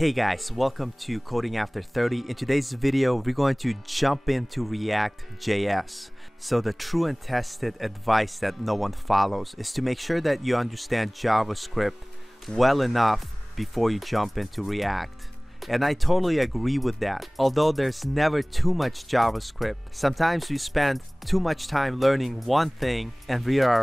Hey guys, welcome to Coding After 30. In today's video, we're going to jump into React JS. So the true and tested advice that no one follows is to make sure that you understand JavaScript well enough before you jump into React. And I totally agree with that. Although there's never too much JavaScript, sometimes we spend too much time learning one thing and we are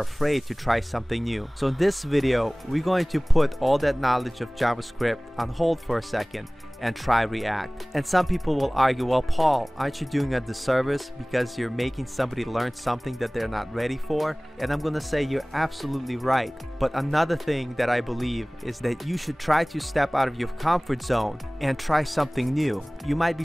afraid to try something new. So in this video, we're going to put all that knowledge of JavaScript on hold for a second and try React. And some people will argue, well, Paul, aren't you doing a disservice because you're making somebody learn something that they're not ready for? And I'm gonna say you're absolutely right. But another thing that I believe is that you should try to step out of your comfort zone and try something new. You might be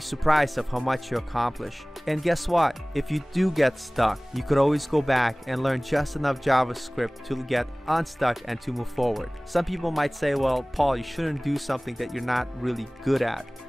surprised of how much you accomplish. And guess what? If you do get stuck, you could always go back and learn just enough JavaScript to get unstuck and to move forward. Some people might say, well, Paul, you shouldn't do something that you're not really good at.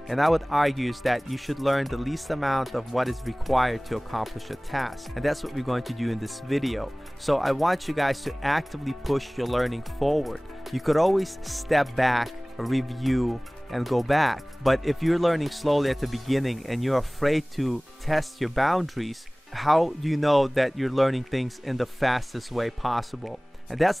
And I would argue is that you should learn the least amount of what is required to accomplish a task. And that's what we're going to do in this video. So I want you guys to actively push your learning forward. You could always step back, review, and go back. But if you're learning slowly at the beginning and you're afraid to test your boundaries, how do you know that you're learning things in the fastest way possible? And that's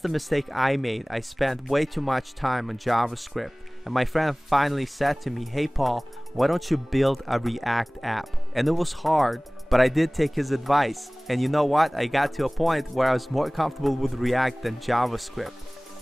the mistake I made. I spent way too much time on JavaScript and my friend finally said to me, hey Paul, why don't you build a React app? And it was hard, but I did take his advice. And you know what? I got to a point where I was more comfortable with React than JavaScript.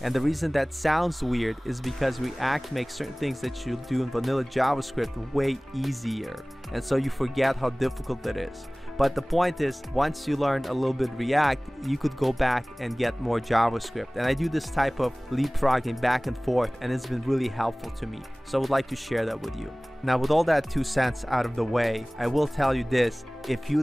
And the reason that sounds weird is because React makes certain things that you do in vanilla JavaScript way easier. And so you forget how difficult it is. But the point is, once you learn a little bit React, you could go back and get more JavaScript. And I do this type of leapfrogging back and forth, and it's been really helpful to me. So I would like to share that with you. Now, with all that two cents out of the way, I will tell you this. If you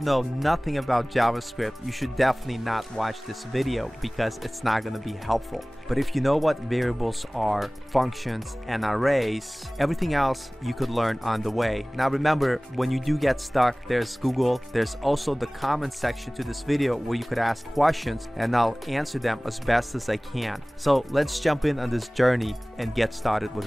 know nothing about JavaScript, you should definitely not watch this video because it's not going to be helpful. But if you know what variables are, functions, and arrays, everything else you could learn on the way. Now remember, when you do get stuck, there's Google, there's also the comment section to this video where you could ask questions and I'll answer them as best as I can. So let's jump in on this journey and get started with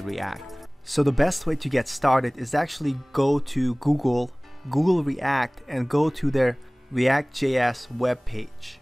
React. So the best way to get started is actually go to Google, Google React and go to their React.js webpage.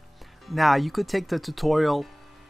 Now you could take the tutorial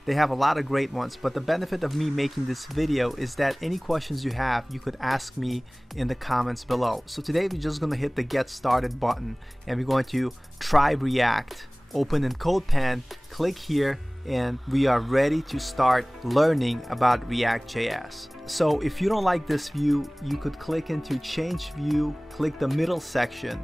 they have a lot of great ones, but the benefit of me making this video is that any questions you have, you could ask me in the comments below. So today we're just to hit the get started button and we're going to try React, open in CodePen, click here, and we are ready to start learning about React.js. So if you don't like this view, you could click into change view, click the middle section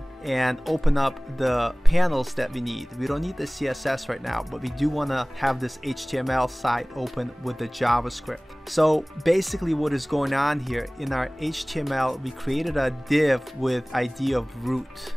and open up the panels that we need. We don't need the CSS right now, but we do want to have this HTML site open with the JavaScript. So basically what is going on here in our HTML, we created a div with ID of root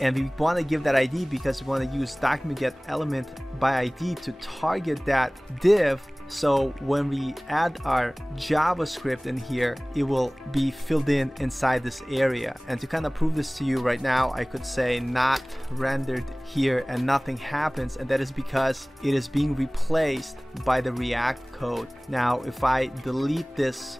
and we want to give that ID because we want to use document get element by ID to target that div so when we add our JavaScript in here, it will be filled in inside this area. And to kind of prove this to you right now, I could say not rendered here and nothing happens. And that is because it is being replaced by the React code. Now, if I delete this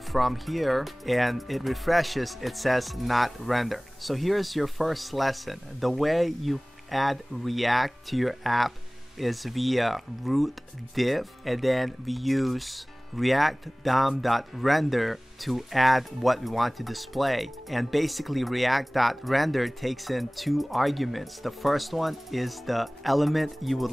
from here and it refreshes, it says not render. So here's your first lesson. The way you add React to your app is via root div and then we use react dom.render to add what we want to display. And basically react.render takes in two arguments. The first one is the element you would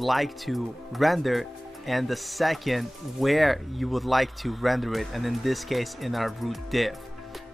like to render and the second where you would like to render it and in this case in our root div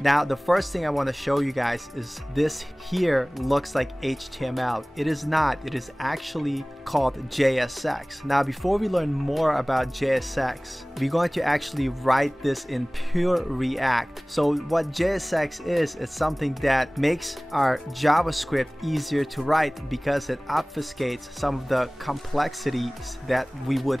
now the first thing I want to show you guys is this here looks like HTML. It is not, it is actually called JSX. Now before we learn more about JSX, we're going to actually write this in pure React. So what JSX is, it's something that makes our JavaScript easier to write because it obfuscates some of the complexities that we would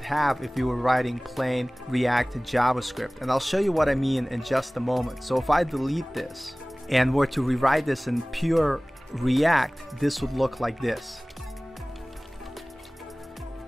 have if we were writing plain React JavaScript. And I'll show you what I mean in just a moment. So if I delete delete this and were to rewrite this in pure React, this would look like this.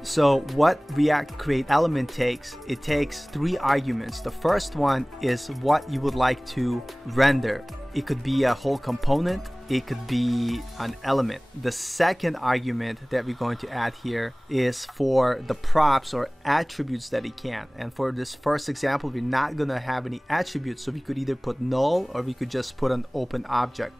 So what React Create Element takes, it takes three arguments. The first one is what you would like to render. It could be a whole component, it could be an element. The second argument that we're going to add here is for the props or attributes that it can. And for this first example, we're not gonna have any attributes, so we could either put null or we could just put an open object.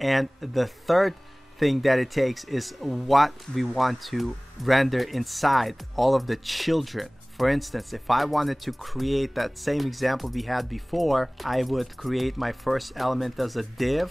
And the third thing that it takes is what we want to render inside all of the children. For instance, if I wanted to create that same example we had before, I would create my first element as a div.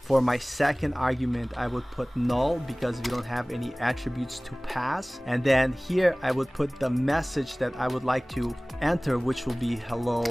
For my second argument, I would put null because we don't have any attributes to pass. And then here I would put the message that I would like to enter, which will be hello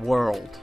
world.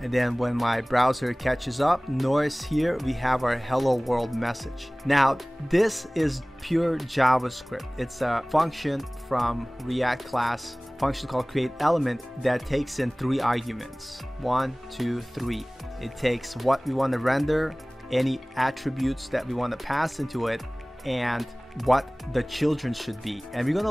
And then when my browser catches up, notice here we have our hello world message. Now, this is pure JavaScript. It's a function from React class, function called create element that takes in three arguments. One, two, three. It takes what we want to render, any attributes that we want to pass into it, and what the children should be. And we're going to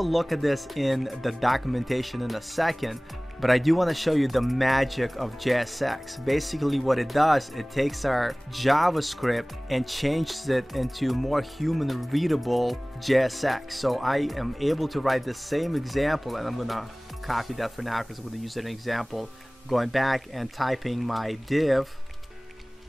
look at this in the documentation in a second, but I do want to show you the magic of JSX. Basically what it does, it takes our JavaScript and changes it into more human readable JSX. So I am able to write the same example and I'm going to copy that for now because I'm going to use it an example. Going back and typing my div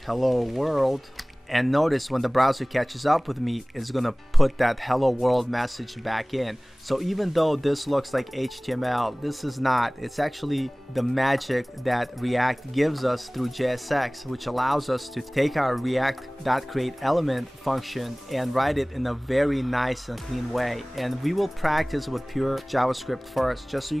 hello world and notice when the browser catches up with me it's gonna put that hello world message back in. So even though this looks like HTML this is not. It's actually the magic that React gives us through JSX which allows us to take our react.create element function and write it in a very nice and clean way. And we will practice with pure JavaScript first just so you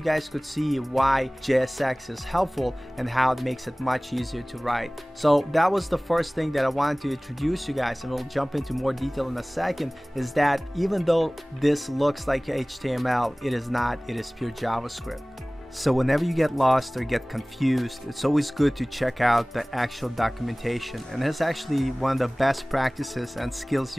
guys could see why JSX is helpful and how it makes it much easier to write. So that was the first thing that I wanted to introduce you guys and we'll jump into more detail in a second is that even though this looks like HTML, it is not, it is pure JavaScript. So whenever you get lost or get confused, it's always good to check out the actual documentation. And it's actually one of the best practices and skills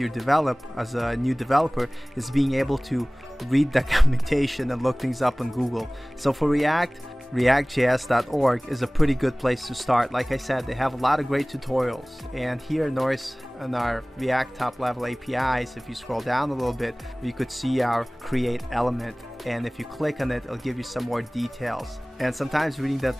you develop as a new developer is being able to read documentation and look things up on Google. So for React, reactjs.org is a pretty good place to start. Like I said, they have a lot of great tutorials. And here, Norris, in our React top level APIs, if you scroll down a little bit, you could see our create element. And if you click on it, it'll give you some more details. And sometimes reading that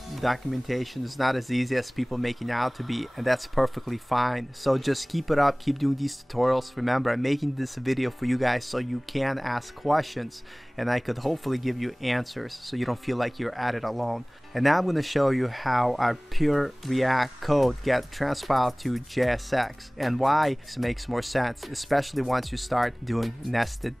documentation is not as easy as people making out to be, and that's perfectly fine. So just keep it up, keep doing these tutorials. Remember, I'm making this video for you guys so you can ask questions, and I could hopefully give you answers so you don't feel like you're at it alone. And now I'm going to show you how our pure React code get transpiled to JSX and why this makes more sense, especially once you start doing nested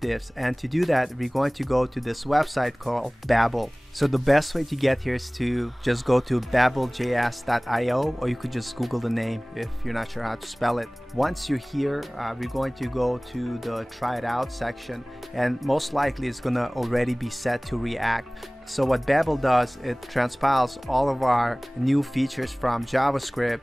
divs And to do that, we're going to go to this website called Babel. So the best way to get here is to just go to babeljs.io or you could just Google the name if you're not sure how to spell it. Once you're here, uh, we're going to go to the try it out section and most likely it's gonna already be set to React. So what Babel does, it transpiles all of our new features from JavaScript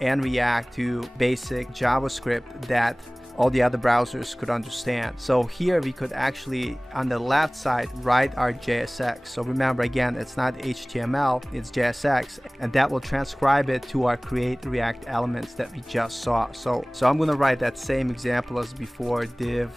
and React to basic JavaScript that all the other browsers could understand. So here we could actually on the left side write our JSX. So remember again, it's not HTML, it's JSX and that will transcribe it to our create react elements that we just saw. So, so I'm gonna write that same example as before, div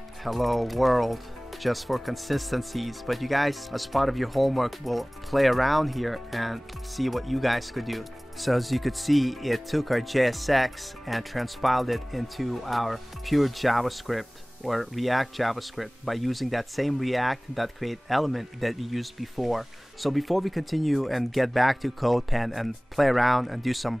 hello world just for consistencies but you guys as part of your homework will play around here and see what you guys could do so as you could see it took our JSX and transpiled it into our pure JavaScript or React JavaScript by using that same React.create element that we used before. So before we continue and get back to CodePen and play around and do some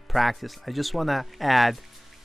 practice, I just want to add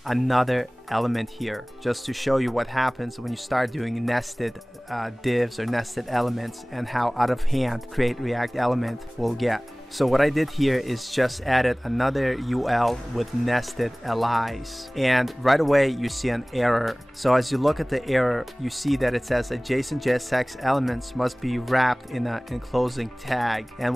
another element here just to show you what happens when you start doing nested uh, divs or nested elements and how out of hand create react element will get. So what I did here is just added another UL with nested LIs and right away you see an error. So as you look at the error you see that it says adjacent JSX elements must be wrapped in an enclosing tag and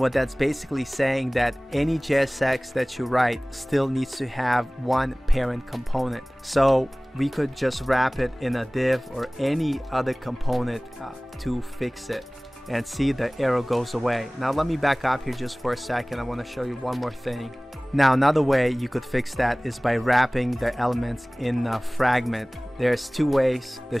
what that's basically saying that any JSX that you write still needs to have one parent component. So we could just wrap it in a div or any other component uh, to fix it. And see the arrow goes away. Now let me back up here just for a second. I want to show you one more thing. Now another way you could fix that is by wrapping the elements in a fragment. There's two ways. The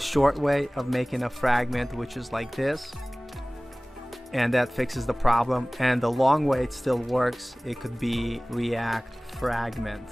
short way of making a fragment which is like this and that fixes the problem and the long way it still works it could be react fragment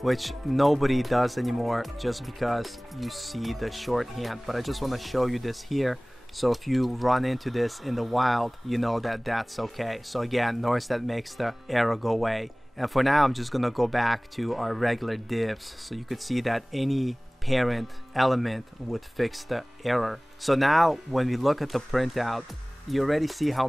which nobody does anymore just because you see the shorthand but I just want to show you this here so if you run into this in the wild you know that that's okay. So again notice that makes the arrow go away. And for now I'm just gonna go back to our regular divs. So you could see that any parent element would fix the error. So now when we look at the printout you already see how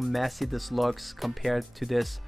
messy this looks compared to this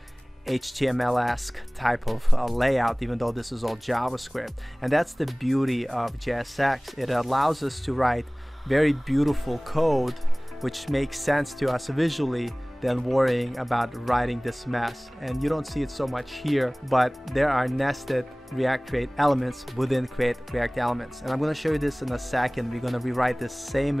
HTML-esque type of uh, layout even though this is all JavaScript. And that's the beauty of JSX it allows us to write very beautiful code which makes sense to us visually than worrying about writing this mess. And you don't see it so much here but there are nested react create elements within create react elements. And i'm going to show you this in a second. We're going to rewrite this same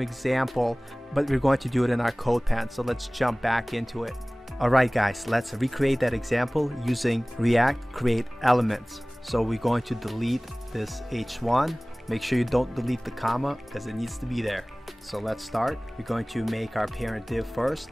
example but we're going to do it in our CodePen so let's jump back into it. Alright guys, let's recreate that example using React Create Elements. So we're going to delete this H1. Make sure you don't delete the comma because it needs to be there. So let's start. We're going to make our parent div first.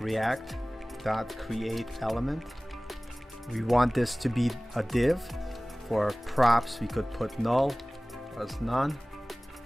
React dot create element. We want this to be a div. For props, we could put null as none.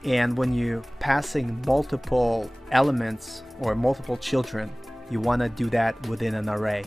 And when you're passing multiple elements or multiple children, you want to do that within an array.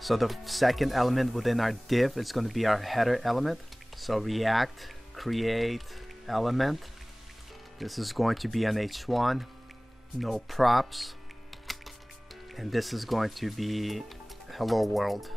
So the second element within our div is going to be our header element. So react create element. This is going to be an h1, no props. And this is going to be hello world.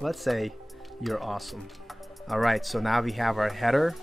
Let's say you're awesome. All right, so now we have our header.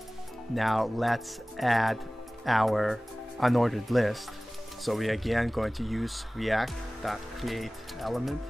Now let's add our unordered list. So we again going to use react.create element.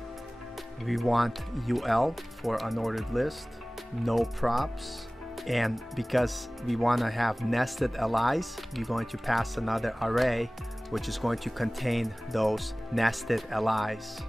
We want UL for unordered list, no props. And because we want to have nested LIs, we're going to pass another array which is going to contain those nested LIs.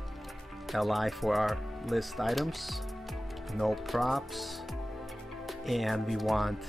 LI for our list items, no props, and we want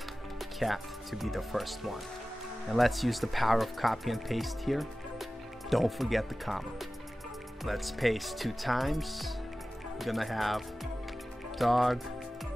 cat to be the first one. And let's use the power of copy and paste here. Don't forget the comma. Let's paste two times. We're gonna have dog,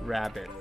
rabbit.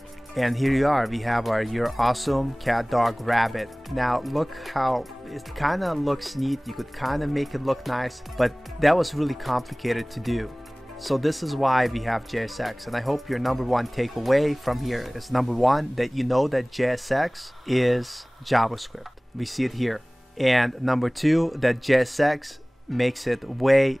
And here you are, we have our You're Awesome Cat Dog Rabbit. Now look how it kind of looks neat. You could kind of make it look nice, but that was really complicated to do. So this is why we have JSX. And I hope your number one takeaway from here is number one, that you know that JSX is JavaScript. We see it here. And number two, that JSX makes it way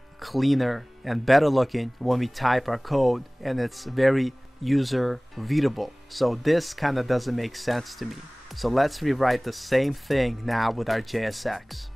cleaner and better looking when we type our code and it's very user readable. So this kind of doesn't make sense to me. So let's rewrite the same thing now with our JSX.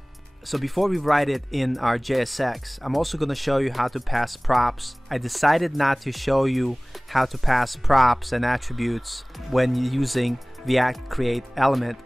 So before we write it in our JSX, I'm also going to show you how to pass props. I decided not to show you how to pass props and attributes when using the React Create element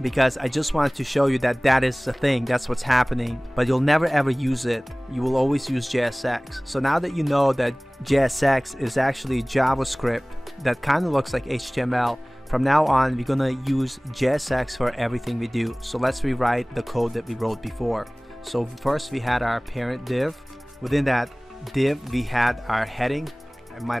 because I just wanted to show you that that is a thing, that's what's happening, but you'll never ever use it. You will always use JSX. So now that you know that JSX is actually JavaScript that kind of looks like HTML, from now on we're gonna use JSX for everything we do. So let's rewrite the code that we wrote before. So first we had our parent div. Within that div we had our heading. I might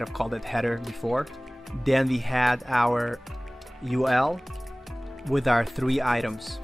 have called it header before. Then we had our UL with our three items.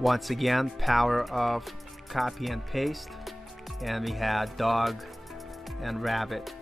Once again, power of copy and paste. And we had dog and rabbit.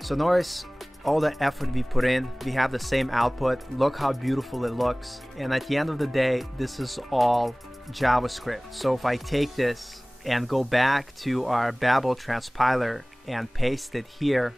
So notice all the effort we put in, we have the same output. Look how beautiful it looks. And at the end of the day, this is all JavaScript. So if I take this and go back to our Babel transpiler and paste it here,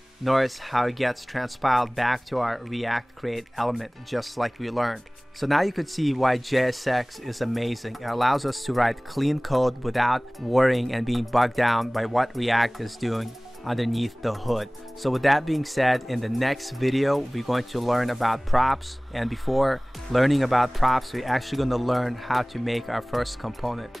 Notice how it gets transpiled back to our React Create element, just like we learned. So now you could see why JSX is amazing. It allows us to write clean code without worrying and being bogged down by what React is doing underneath the hood. So with that being said, in the next video, we're going to learn about props. And before learning about props, we're actually going to learn how to make our first component.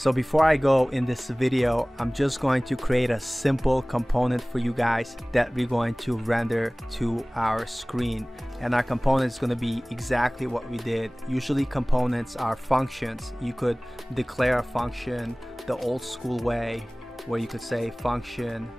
So before I go in this video, I'm just going to create a simple component for you guys that we're going to render to our screen. And our component is going to be exactly what we did. Usually components are functions. You could declare a function the old school way where you could say function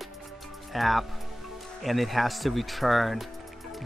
app and it has to return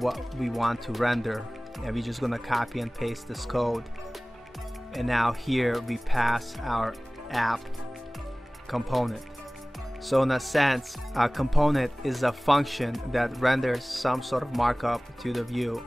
what we want to render and we're just gonna copy and paste this code and now here we pass our app component. So in a sense a component is a function that renders some sort of markup to the view.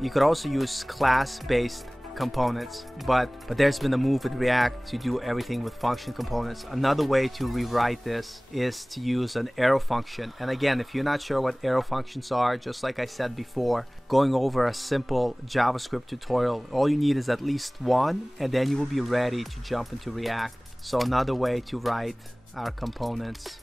You could also use class-based components but but there's been a move with react to do everything with function components. Another way to rewrite this is to use an arrow function. And again if you're not sure what arrow functions are just like i said before going over a simple javascript tutorial all you need is at least one and then you will be ready to jump into react so another way to write our components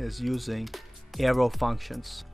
is using arrow functions.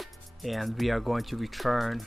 And we are going to return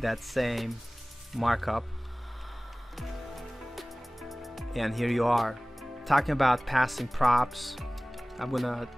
that same markup. And here you are. Talking about passing props I'm gonna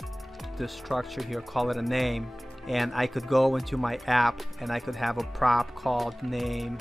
the structure here call it a name. And I could go into my app and I could have a prop called name.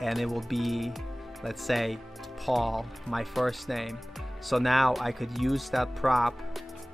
And it will be let's say Paul my first name so now I could use that prop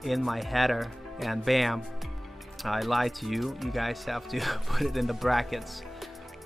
in my header and bam I lied to you. You guys have to put it in the brackets.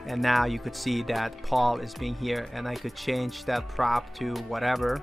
And now you could see that Paul is being here and I could change that prop to whatever.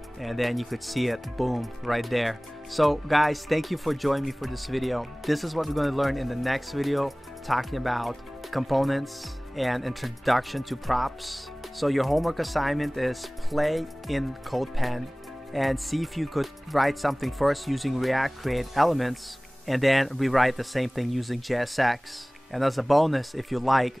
And then you could see it boom right there. So guys thank you for joining me for this video. This is what we're going to learn in the next video talking about components and introduction to props. So your homework assignment is play in CodePen and see if you could write something first using React Create Elements and then rewrite the same thing using JSX and as a bonus, if you like,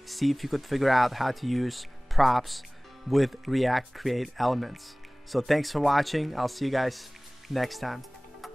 see if you could figure out how to use props with React Create Elements. So thanks for watching. I'll see you guys next time.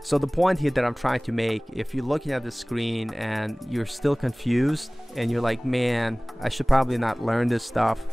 So the point here that I'm trying to make, if you're looking at the screen and you're still confused and you're like, man, I should probably not learn this stuff.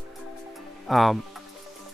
Um,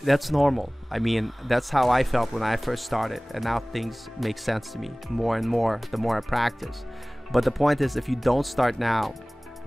that's normal. I mean, that's how I felt when I first started, and now things make sense to me more and more the more I practice. But the point is, if you don't start now,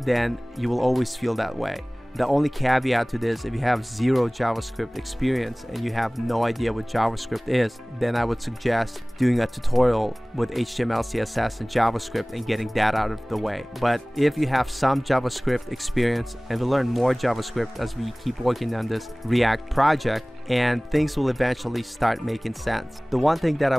then you will always feel that way. The only caveat to this, if you have zero JavaScript experience and you have no idea what JavaScript is, then I would suggest doing a tutorial with HTML, CSS, and JavaScript and getting that out of the way. But if you have some JavaScript experience and we learn more JavaScript as we keep working on this React project, and things will eventually start making sense. The one thing that I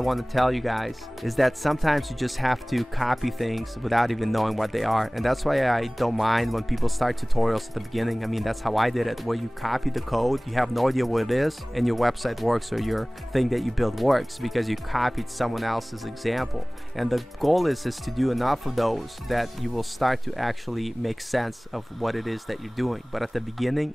want to tell you guys is that sometimes you just have to copy things without even knowing what they are. And that's why I don't mind when people start tutorials at the beginning. I mean, that's how I did it, where you copy the code, you have no idea what it is, and your website works or your thing that you build works because you copied someone else's example. And the goal is, is to do enough of those that you will start to actually make sense of what it is that you're doing. But at the beginning,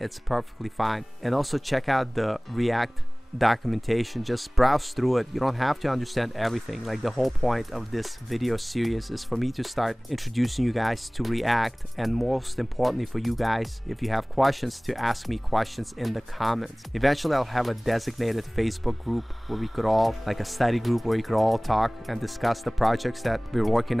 it's perfectly fine. And also check out the React documentation just browse through it. You don't have to understand everything. Like the whole point of this video series is for me to start introducing you guys to react and most importantly for you guys if you have questions to ask me questions in the comments. Eventually i'll have a designated facebook group where we could all like a study group where we could all talk and discuss the projects that we're working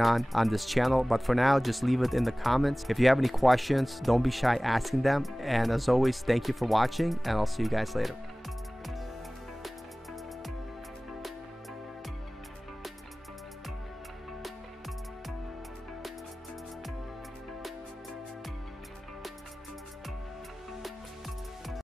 on on this channel. But for now just leave it in the comments. If you have any questions don't be shy asking them. And as always thank you for watching and i'll see you guys later